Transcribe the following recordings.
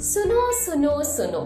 सुनो सुनो सुनो।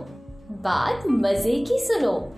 बात मज़े की सुनो।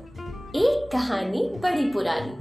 एक कहानी बड़ी पुरानी।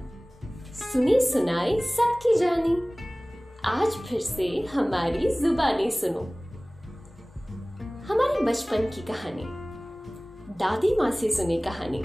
सुनी, सुनाई सबकी जानी। आज फिर से हमारी जुबानी सुनो। हमारे बचपन की कहानी। दादी माँ से सुनी कहानी।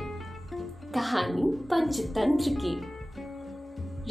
कहानी पंचतंत्र की।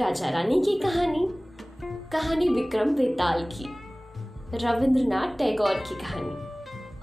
राजा रानी की कहानी। कहानी विक्रम बेताल की। रविंद्रनाथ टैगोर की कहानी।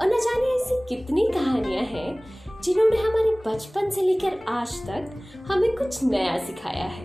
और न जाने ऐसी कितनी कहानियाँ हैं जिन्होंने हमारे बचपन से लेकर आज तक हमें कुछ नया सिखाया है।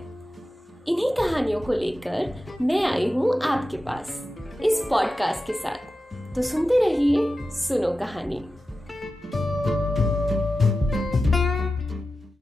इन्हीं कहानियों को लेकर मैं आई हूँ आपके पास, इस पॉडकास्ट के साथ। तो सुनते रहिए सुनो कहानी।